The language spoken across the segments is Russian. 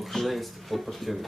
Pochyleństwo, popatrzymy. Bien.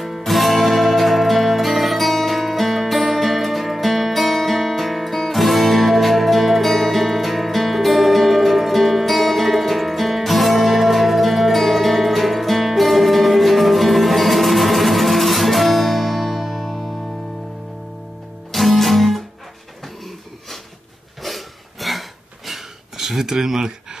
soy tres marcas.